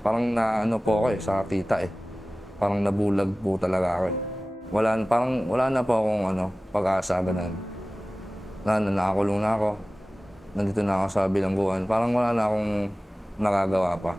Parang na ano po ako eh, sa kita eh. Parang nabulag po talaga ako eh. Wala, parang wala na po akong ano, pag-asa, ganun. Na, na, nakakulong na ako. Nandito na ako sa bilangguan. Parang wala na akong nagagawa pa.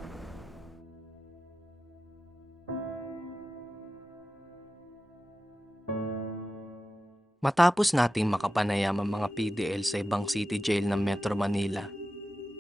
Matapos nating makapanayam ang mga PDL sa ibang city jail ng Metro Manila,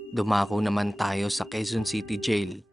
dumako naman tayo sa Quezon City Jail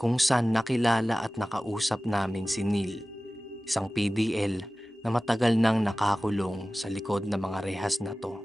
kung saan nakilala at nakausap namin si Neil, isang PDL na matagal nang nakakulong sa likod ng mga rehas na to.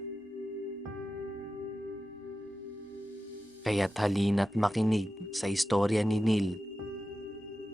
Kaya't halina't makinig sa istorya ni Neil.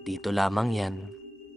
Dito lamang yan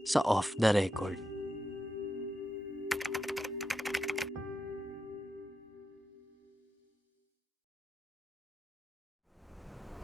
sa Off the Record.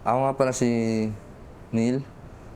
Ako nga pala si Neil.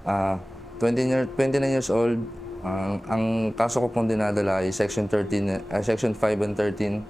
Ah, 20 year, 29 years old. Ang ang kaso ko pong dinadala ay Section 13, ah, Section 5 and 13.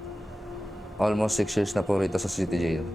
Almost 6 years na po rito sa City Jail.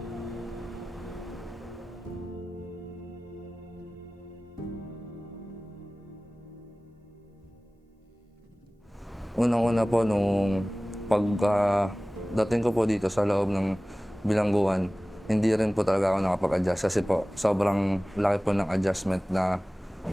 Unang-una po nung pagka dating ko po dito sa loob ng bilangguan, hindi rin po talaga ako nakapag-adjust kasi po sobrang laki po ng adjustment na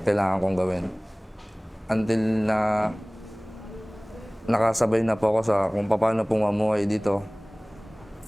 kailangan kong gawin. Until na nakasabay na po ako sa kung paano po mamuhay dito.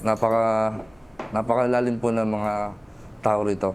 Napaka napakalalim po ng mga tao rito.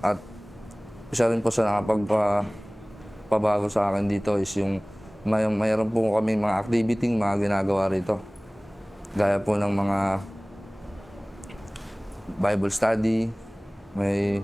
At isa rin po sa nakapagpa pabago sa akin dito is yung may, mayroon po kami mga activity, mga ginagawa rito. Gaya po ng mga Bible study, may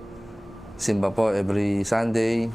simba po every Sunday,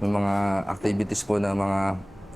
may mga activities po na mga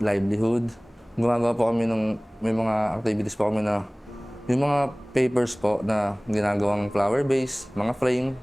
livelihood. Gumagawa po kami ng, may mga activities po kami na, yung mga papers po na ginagawang flower base, mga frame,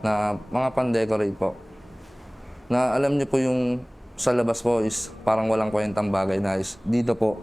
na mga pan-decorate po. Na alam niyo po yung sa labas po is parang walang kwentang bagay na is dito po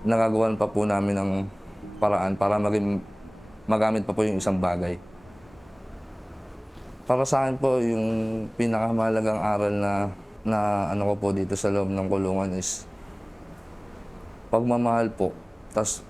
nagagawan pa po namin ng paraan para maging magamit pa po yung isang bagay. Para sa akin po, yung pinakamahalagang aral na, na ano ko po dito sa loob ng kulungan is pagmamahal po, tas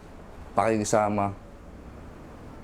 pakikisama.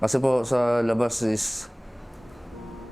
Kasi po sa labas is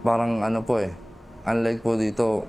parang ano po eh, unlike po dito,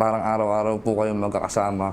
parang araw-araw po kayo magkakasama.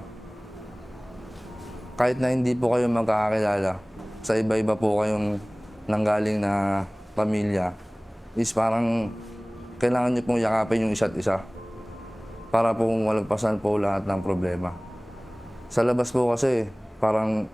Kahit na hindi po kayo magkakakilala, sa iba-iba po kayong nanggaling na pamilya, is parang kailangan niyo pong yakapin yung isa't isa para po malagpasan po lahat ng problema. Sa labas po kasi, parang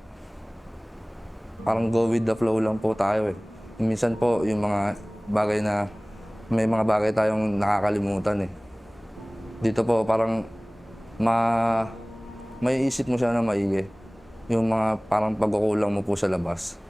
parang go with the flow lang po tayo eh. Minsan po yung mga bagay na may mga bagay tayong nakakalimutan eh. Dito po parang ma may isip mo siya na maigi. Yung mga parang pagkukulang mo po sa labas.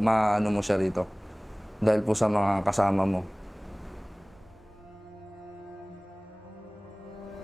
Maano mo siya rito. Dahil po sa mga kasama mo.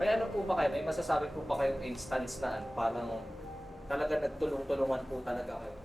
May ano po ba kayo? May masasabi po ba kayong instance na ano, parang talaga nagtulong-tulungan po talaga kayo?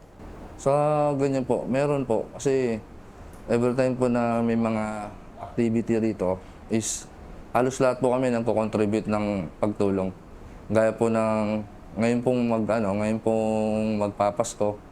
Sa ganyan po, meron po. Kasi every time po na may mga activity rito is halos lahat po kami nagko-contribute ng pagtulong. Gaya po ng ngayon pong mag ano, ngayon pong magpapasko.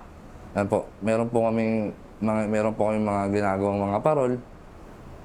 Yan po, meron po kami mga meron po kami mga ginagawang mga parol.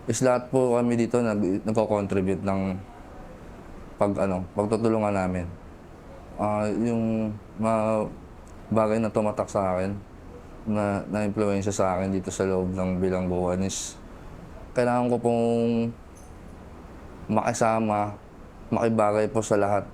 Is lahat po kami dito nag nagko-contribute ng pag ano, pagtutulungan namin. Ah, yung mga bagay na tumatak sa akin na na-influensya sa akin dito sa loob ng bilangguan is kailangan ko pong makisama, makibagay po sa lahat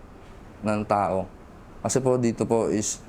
ng tao. Kasi po dito po is,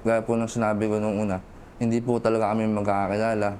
gaya po ng sinabi ko nung una, hindi po talaga kami magkakakilala.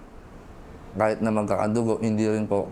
Kahit na magkakadugo, hindi rin po.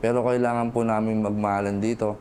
Pero kailangan po namin magmahalan dito,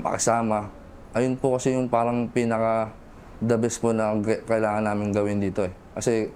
makisama. Ayun po kasi yung parang pinaka the best po na kailangan namin gawin dito eh. Kasi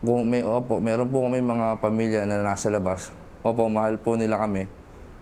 kung may, opo, meron po kami mga pamilya na nasa labas. Opo, mahal po nila kami.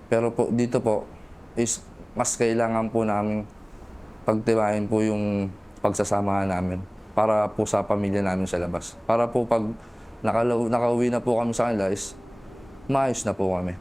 Pero po, dito po, is mas kailangan po namin pagtibayin po yung pagsasamahan namin para po sa pamilya namin sa labas. Para po pag nakauwi na po kami sa kanila is maayos na po kami.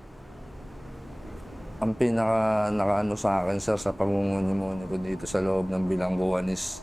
ang pinaka nakaano sa akin sir sa pangunguni-muni ko dito sa loob ng bilangguan is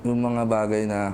yung mga bagay na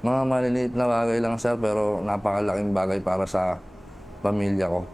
mga maliliit na bagay lang sir pero napakalaking bagay para sa pamilya ko.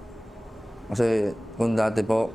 Kasi kung dati po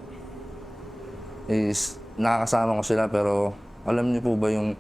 is nakakasama ko sila pero alam niyo po ba yung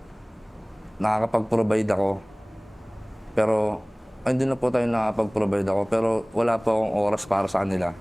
nakakapag-provide ako pero hindi na po tayo nakakapag-provide ako pero wala po akong oras para sa kanila.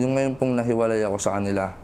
Yung ngayon pong nahiwalay ako sa kanila,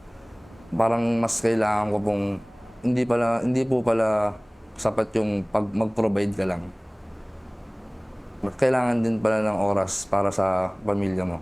parang mas kailangan ko pong hindi pala hindi po pala sapat yung pag mag-provide ka lang. Kailangan din pala ng oras para sa pamilya mo.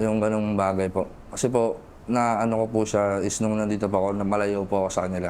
Yung ganung bagay po. Kasi po, na ano ko po siya is nung nandito pa ako, na malayo po ako sa kanila.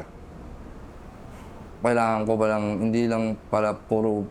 Kailangan ko palang, hindi lang pala puro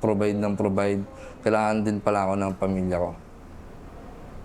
provide ng provide. Kailangan din pala ako ng pamilya ko.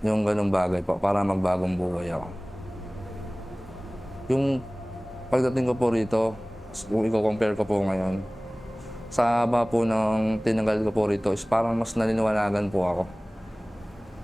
Yung ganung bagay po, para magbagong buhay ako. Yung pagdating ko po rito, kung i-compare ko po ngayon, sa haba po ng tinagal ko po rito is parang mas naniniwalagan po ako.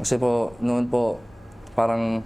Kasi po, noon po, parang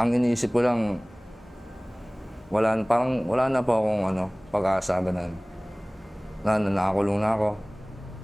ang iniisip ko lang, wala, parang wala na po akong ano, pag-asa, ganun. Na, na nakakulong na ako.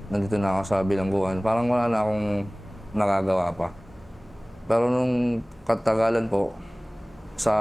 Nandito na ako sa bilangguan. Parang wala na akong nagagawa pa. Pero nung katagalan po, sa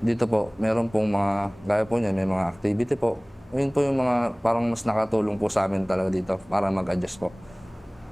dito po, meron pong mga, gaya po niya, may mga activity po. Yun po yung mga parang mas nakatulong po sa amin talaga dito para mag-adjust po.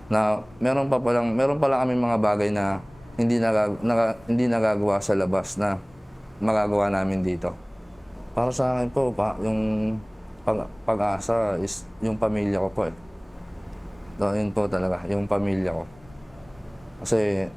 Na meron pa palang, meron pala kami mga bagay na hindi nagag, naga- hindi nagagawa sa labas na magagawa namin dito. Para sa akin po, pa, yung pag, pag-asa is yung pamilya ko po eh. So, yun po talaga, yung pamilya ko. Kasi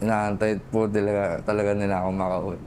inaantay po talaga, talaga nila ako makauwi.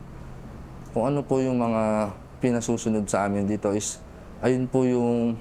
Kung ano po yung mga pinasusunod sa amin dito is ayun po yung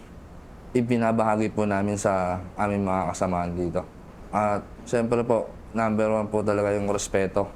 ibinabahagi po namin sa aming mga kasamahan dito. At siyempre po, number one po talaga yung respeto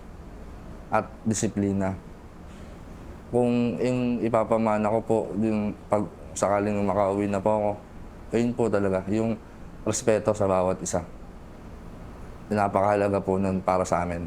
at disiplina. Kung yung ipapamana ko po, yung pag sakaling makauwi na po ako, ayun po talaga, yung respeto sa bawat isa. Napakahalaga po nun para sa amin.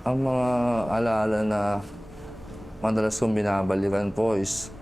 Ang mga alaala na madalas kong binabalikan po is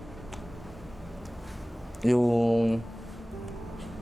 yung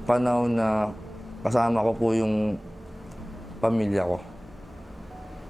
panahon na kasama ko po yung pamilya ko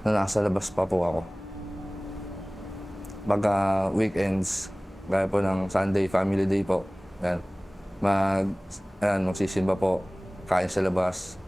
na nasa labas pa po ako. Pagka weekends, gaya po ng Sunday, family day po. Yan. Mag, ayan, magsisimba po, kain sa labas,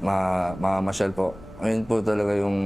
ma mamamasyal po. Ayun po talaga yung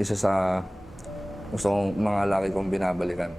isa sa gusto kong mga laki kong binabalikan.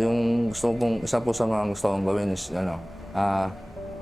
Yung gusto kong, isa po sa mga gusto kong gawin is, ano, ah,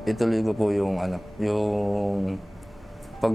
ituloy ko po yung, ano, yung pag,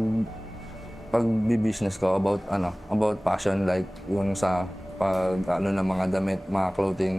pag-business ko about, ano, about passion, like, yung sa pag, ano, ng mga damit, mga clothing.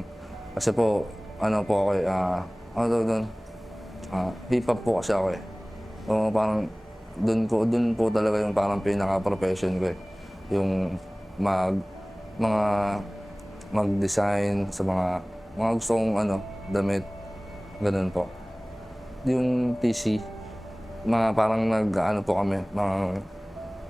Kasi po, ano po ako, eh, ah, ano doon, ah, hip-hop po kasi ako eh. O parang, doon ko, doon po talaga yung parang pinaka-profession ko eh. Yung mag, mga, mag-design sa mga, mga gusto kong ano, damit, ganun po. Yung TC, mga parang nag, ano po kami, mga,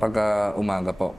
pagka umaga po,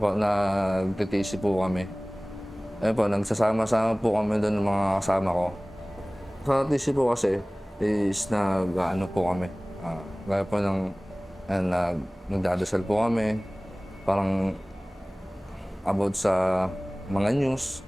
po nag-TC po kami. Ayun po, nagsasama-sama po kami doon ng mga kasama ko. Sa TC po kasi, is nag, ano po kami, ah, gaya po ng, ayan, nag, nagdadasal po kami, parang about sa mga news,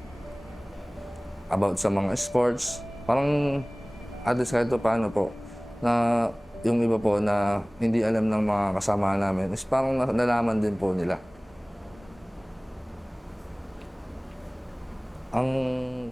about sa mga sports, parang at least kahit pa paano po, na yung iba po na hindi alam ng mga kasama namin, is parang na- nalaman din po nila. Ang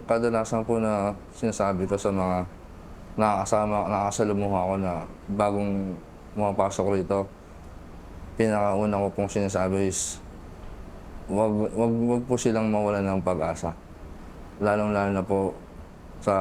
kadalasan po na sinasabi ko sa mga nakakasama, nakakasalumuha ko na bagong pumapasok rito, pinakauna ko pong sinasabi is wag, wag, wag po silang mawalan ng pag-asa. Lalong-lalo na po sa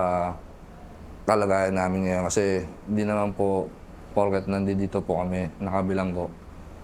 kalagayan namin ngayon kasi hindi naman po porket nandito po kami, nakabilang ko.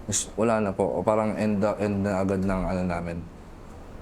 Is, wala na po. O parang end, end na agad ng ano namin.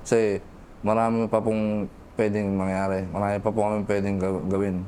Kasi marami pa pong pwedeng mangyari. Marami pa po kami pwedeng gaw- gawin.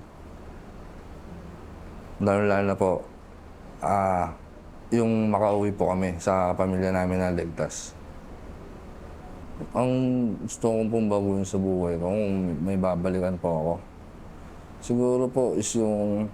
Lalo lalo na po, ah, yung makauwi po kami sa pamilya namin na ligtas. Ang gusto kong pong baguhin sa buhay ko, kung may babalikan po ako, siguro po is yung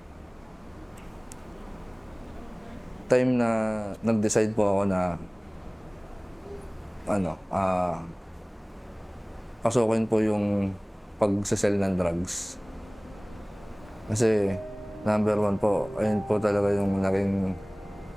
time na nag-decide po ako na ano, ah, pasukin po yung pagsasell ng drugs. Kasi number one po, ayun po talaga yung naging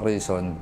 reason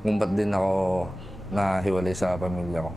kung ba't din ako nahiwalay sa pamilya ko.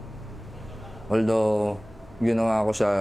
Although, ginawa ko siya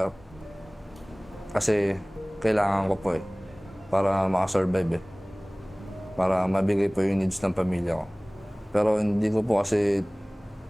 kasi kailangan ko po eh, para makasurvive eh. Para mabigay po yung needs ng pamilya ko. Pero hindi ko po kasi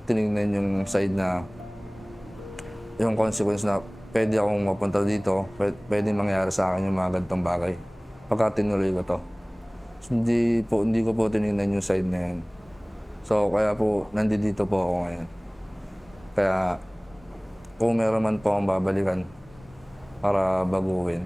tinignan yung side na yung consequence na pwede akong mapunta dito, pwede, mangyari sa akin yung mga ganitong bagay. Pagka tinuloy ko to. So, hindi, po, hindi ko po tinignan yung side na yun. So, kaya po, nandito po ako ngayon. Kaya, kung meron man po akong babalikan para baguhin,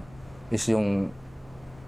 is yung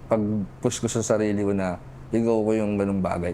pag-push ko sa sarili ko na ikaw ko yung ganung bagay.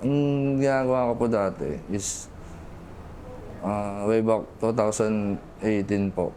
Ang ginagawa ko po dati is ah, way back 2018 po.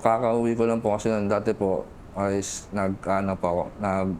Kakauwi ko lang po kasi nun, dati po is nag-ano po ako, nag,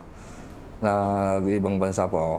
nag-ibang bansa po ako.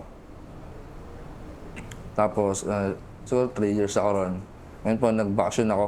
Tapos, uh, siguro 3 years ako ron. Ngayon po, nag-vacation ako.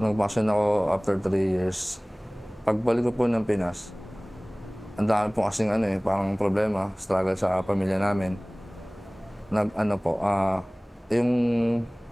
Nag-vacation ako after 3 years. Pagbalik ko po ng Pinas, ang dami po kasing ano eh, parang problema, struggle sa pamilya namin. Nag, ano po, ah, yung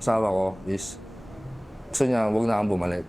asawa ko is, gusto niya, huwag na akong bumalik.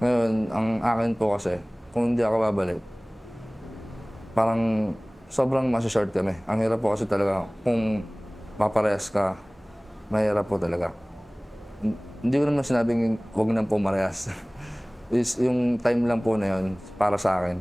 Ngayon, ang akin po kasi, kung hindi ako babalik, parang sobrang masashort kami. Ang hirap po kasi talaga, kung paparehas ka, mahirap po talaga. Hindi ko naman sinabing huwag nang pumarehas. is yung time lang po na yun, para sa akin,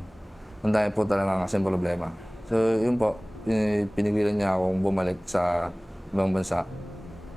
ang dami po talaga kasing problema. So, yun po, eh, pinigilan niya akong bumalik sa ibang bansa.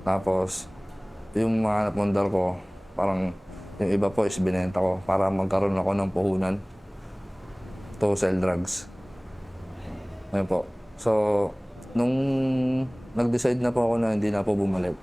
Tapos, yung mga napundar ko, parang yung iba po is binenta ko para magkaroon ako ng puhunan to sell drugs. Ayun po. So, nung nag-decide na po ako na hindi na po bumalik,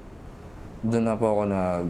doon na po ako nag...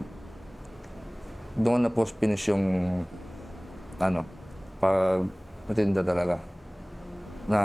Doon na po finish yung ano, pag matinda talaga. Na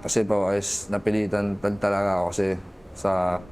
kasi po is napilitan tal- talaga ako kasi sa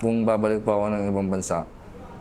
kung babalik po ako ng ibang bansa,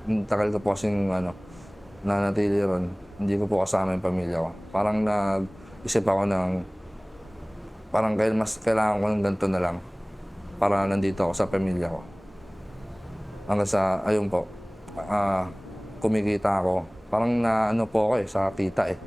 ang tagal ko po kasing ano, nanatili ron, hindi ko po kasama yung pamilya ko. Parang nag-isip ako ng parang kail mas kailangan ko ng ganito na lang para nandito ako sa pamilya ko. Hanggang sa, ayun po, ah, kumikita ako. Parang na ano po ako eh, sa kita eh.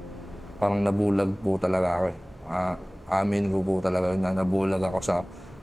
Parang nabulag po talaga ako eh. Ah, amin ko po talaga na nabulag ako sa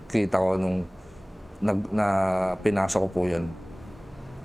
kita ko nung nag, na pinasok ko po yun.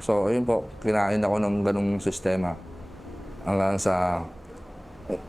So, ayun po, kinain ako ng ganung sistema. Hanggang sa, eh,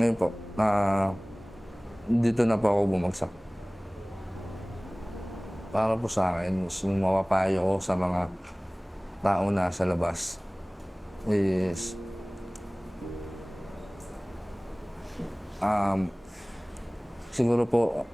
ngayon po, na dito na po ako bumagsak. Para po sa akin, mapapayo ko sa mga tao na sa labas is um, siguro po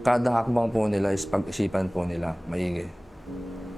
kada hakbang po nila is pag-isipan po nila maigi.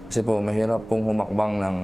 Kasi po mahirap pong humakbang ng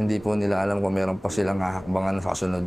hindi po nila alam kung meron pa silang hahakbangan sa kasunod.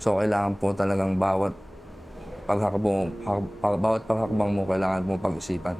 So kailangan po talagang bawat paghakbang, hak- pag- bawat paghakbang mo kailangan mo pag-isipan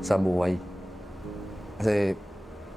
sa buhay. Kasi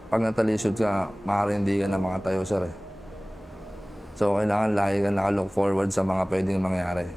pag natalisod ka, maaaring hindi ka na makatayo sir eh. So kailangan lagi ka nakalook forward sa mga pwedeng mangyari.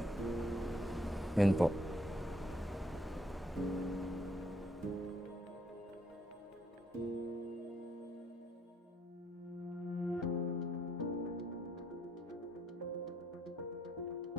Yun po.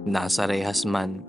Nasa rehas man,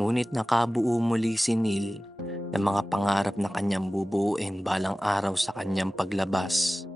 ngunit nakabuo muli si Neil ng mga pangarap na kanyang bubuuin balang araw sa kanyang paglabas.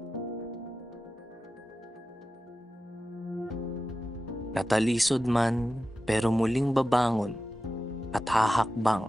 Natalisod man pero muling babangon at hahakbang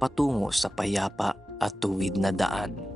patungo sa payapa at tuwid na daan.